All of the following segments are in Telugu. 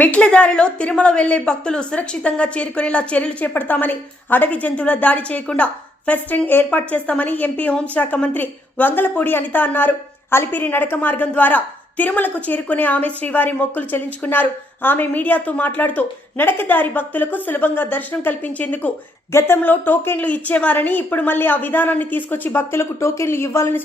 మిట్ల దారిలో తిరుమల వెళ్ళే భక్తులు సురక్షితంగా చేరుకునేలా చర్యలు చేపడతామని అడవి జంతువుల దాడి చేయకుండా ఫెస్టింగ్ ఏర్పాటు చేస్తామని ఎంపీ హోంశాఖ మంత్రి వంగలపూడి అనిత అన్నారు. అలిపిరి నడక మార్గం ద్వారా తిరుమలకు చేరుకునే ఆమె శ్రీవారి మొక్కులు చెల్లించుకున్నారు. ఆమె మీడియాతో మాట్లాడుతూ నడకదారి భక్తులకు సులభంగా దర్శనం కల్పించేందుకు గతంలో టోకెన్లు ఇచ్చేవారని ఇప్పుడు మళ్ళీ ఆ విధానాన్ని తీసుకొచ్చి భక్తులకు టోకెన్లు ఇవ్వాలని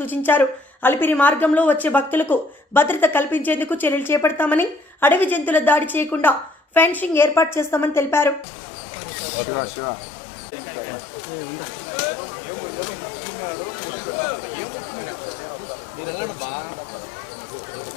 సూచించారు. అలిపిరి మార్గంలో వచ్చే భక్తులకు భద్రత కల్పించేందుకు చర్యలు చేపడతామని అడవి జంతువుల దాడి చేయకుండా ఫెన్సింగ్ ఏర్పాటు చేస్తామని తెలిపారు.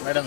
మేడం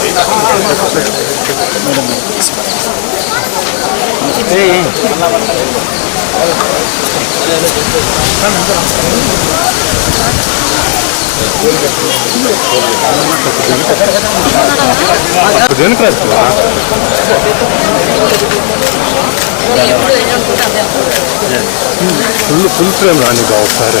ఫుల్ ఫుల్ ఫ్రేమ్ రాని ఒకసారి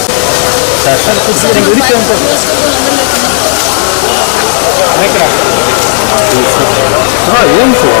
ఏం శివ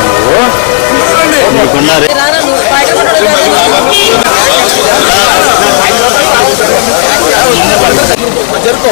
cerco.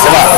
Se va.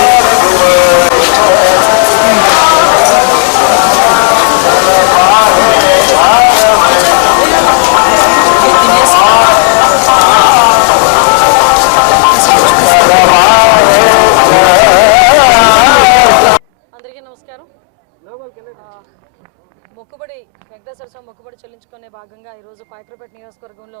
మొక్కుబడి భాగంగా ఈరోజు పాయకరపేట నియోజకవర్గంలో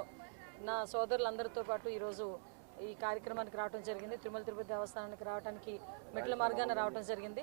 నా సోదరులందరితో పాటు ఈరోజు ఈ కార్యక్రమానికి రావడం జరిగింది. తిరుమల తిరుపతి దేవస్థానానికి రావడానికి మెట్ల మార్గాన రావడం జరిగింది.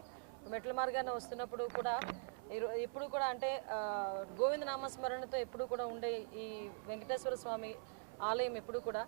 మెట్ల మార్గాన వస్తున్నప్పుడు కూడా ఎప్పుడు కూడా అంటే గోవింద నామస్మరణతో ఎప్పుడు కూడా ఉండే ఈ వెంకటేశ్వర స్వామి ఆలయం ఎప్పుడు కూడా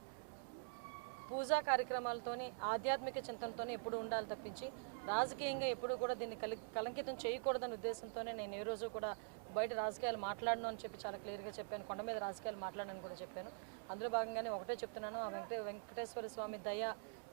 పూజా కార్యక్రమాలతోని ఆధ్యాత్మిక చింతనతోనే ఎప్పుడు ఉండాలి తప్పించి రాజకీయంగా ఎప్పుడు కూడా దీన్ని కలి కలంకితం చేయకూడదనే ఉద్దేశంతోనే నేను ఏ రోజు కూడా బయట రాజకీయాలు మాట్లాడను అని చెప్పి చాలా క్లియర్గా చెప్పాను. కొండ మీద రాజకీయాలు మాట్లాడనని కూడా చెప్పాను. అందులో భాగంగానే ఒకటే చెప్తున్నాను ఆ వెంకటే వెంకటేశ్వర స్వామి దయ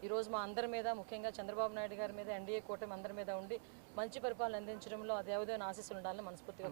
ఈరోజు మా అందరి మీద ముఖ్యంగా చంద్రబాబు నాయుడు గారి మీద ఎన్డీఏ కూటమి అందరి మీద ఉండి మంచి పరిపాలన అందించడంలో ఆ దేవదేవుని ఆశీస్సులు ఉండాలని మనస్ఫూర్తిగా.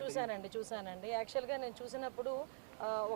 చూశానండి చూశానండి. యాక్చువల్గా నేను చూసినప్పుడు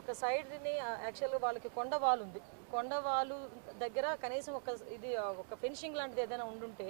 ఒక సైడ్ని యాక్చువల్గా వాళ్ళకి కొండ వాల్ ఉంది. కొండ వాలు దగ్గర కనీసం ఒక ఇది ఒక ఫెన్సింగ్ లాంటిది ఏదైనా ఉండుంటే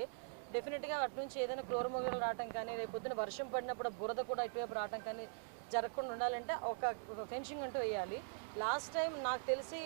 డెఫినెట్గా అటు నుంచి ఏదైనా క్లోరమొగలు రావటం కానీ రేపు పొద్దున వర్షం పడినప్పుడు బురద కూడా ఇటువైపు రావటం కానీ జరగకుండా ఉండాలంటే ఒక ఫెన్షింగ్ ఫెన్సింగ్ అంటూ వేయాలి. లాస్ట్ టైం నాకు తెలిసి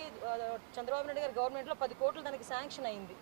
చంద్రబాబు నాయుడు గారి గవర్నమెంట్లో పది కోట్లు దానికి శాంక్షన్ అయింది.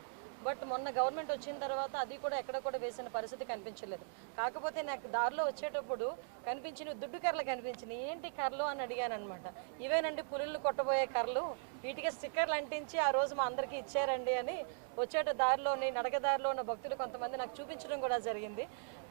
బట్ మొన్న గవర్నమెంట్ వచ్చిన తర్వాత అది కూడా ఎక్కడ కూడా వేసిన పరిస్థితి కనిపించలేదు. కాకపోతే నాకు దారిలో వచ్చేటప్పుడు కనిపించిన దుడ్డు కర్రలు కనిపించినాయి. ఏంటి కర్రలు అని అడిగాను అనమాట ఇవేనండి పులులు కొట్టబోయే కర్రలు. వీటికి స్టిక్కర్లు అంటించి ఆ రోజు మా అందరికీ ఇచ్చారండి అని వచ్చేట దారిలోని నడక దారిలో ఉన్న భక్తులు కొంతమంది నాకు చూపించడం కూడా జరిగింది.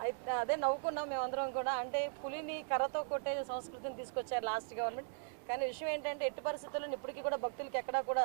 అయితే అదే నవ్వుకున్నాం మేమందరం కూడా. అంటే పులిని కర్రతో కొట్టే సంస్కృతిని తీసుకొచ్చారు లాస్ట్ గవర్నమెంట్. కానీ విషయం ఏంటంటే ఎట్టి పరిస్థితుల్లో ఇప్పటికీ కూడా భక్తులకి ఎక్కడా కూడా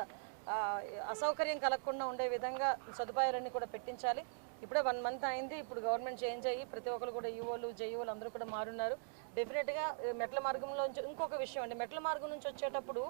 అసౌకర్యం కలగకుండా ఉండే విధంగా సదుపాయాలన్నీ కూడా పెట్టించాలి. ఇప్పుడే వన్ మంత్ అయింది ఇప్పుడు గవర్నమెంట్ చేంజ్ అయ్యి ప్రతి ఒక్కరు కూడా ఈఓలు జేఈఓలు అందరూ కూడా మారున్నారు. డెఫినెట్గా మెట్ల మార్గంలో ఇంకొక విషయం అండి. మెట్ల మార్గం నుంచి వచ్చేటప్పుడు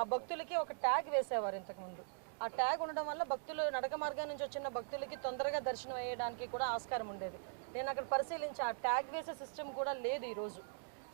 ఆ భక్తులకి ఒక ట్యాగ్ వేసేవారు ఇంతకుముందు. ఆ ట్యాగ్ ఉండడం వల్ల భక్తులు నడక మార్గం నుంచి వచ్చిన భక్తులకి తొందరగా దర్శనం అయ్యడానికి కూడా ఆస్కారం ఉండేది. నేను అక్కడ పరిశీలించి ఆ ట్యాగ్ వేసే సిస్టమ్ కూడా లేదు ఈరోజు.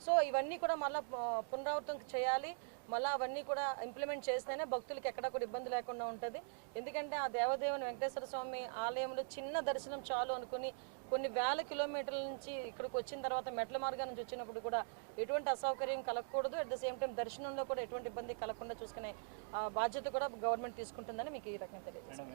సో ఇవన్నీ కూడా మళ్ళీ పునరావృతం చేయాలి. మళ్ళీ అవన్నీ కూడా ఇంప్లిమెంట్ చేస్తేనే భక్తులకి ఎక్కడ కూడా ఇబ్బంది లేకుండా ఉంటుంది. ఎందుకంటే ఆ దేవదేవుని వెంకటేశ్వర స్వామి ఆలయంలో చిన్న దర్శనం చాలు అనుకుని కొన్ని వేల కిలోమీటర్ల నుంచి ఇక్కడికి వచ్చిన తర్వాత మెట్ల మార్గం నుంచి వచ్చినప్పుడు కూడా ఎటువంటి అసౌకర్యం కలగకూడదు. అట్ ద సేమ్ టైం దర్శనంలో కూడా ఎటువంటి ఇబ్బంది కలగకుండా చూసుకునే ఆ, బాధ్యత కూడా గవర్నమెంట్ తీసుకుంటుందని మీకు ఈ రకంగా తెలియజేస్తాను.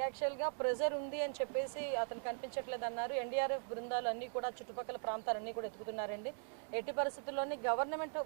యాక్చువల్గా ప్రెజర్ ఉంది అని చెప్పేసి అతను కనిపించట్లేదు అన్నారు. ఎన్డీఆర్ఎఫ్ బృందాలు అన్నీ కూడా చుట్టుపక్కల ప్రాంతాలన్నీ కూడా ఎత్తుకుతున్నారండి. ఎట్టి పరిస్థితుల్లోని గవర్నమెంట్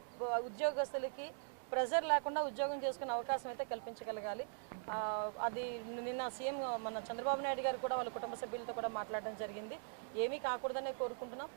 ఉద్యోగస్తులకి ప్రెజర్ లేకుండా ఉద్యోగం చేసుకునే అవకాశం అయితే కల్పించగలగాలి. అది నిన్న సీఎం మన చంద్రబాబు నాయుడు గారు కూడా వాళ్ళ కుటుంబ సభ్యులతో కూడా మాట్లాడడం జరిగింది. ఏమీ కాకూడదనే కోరుకుంటున్నాం.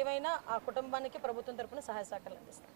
ఏమైనా ఆ కుటుంబానికి ప్రభుత్వం తరపున సహాయ సహకారాలు అందిస్తాం.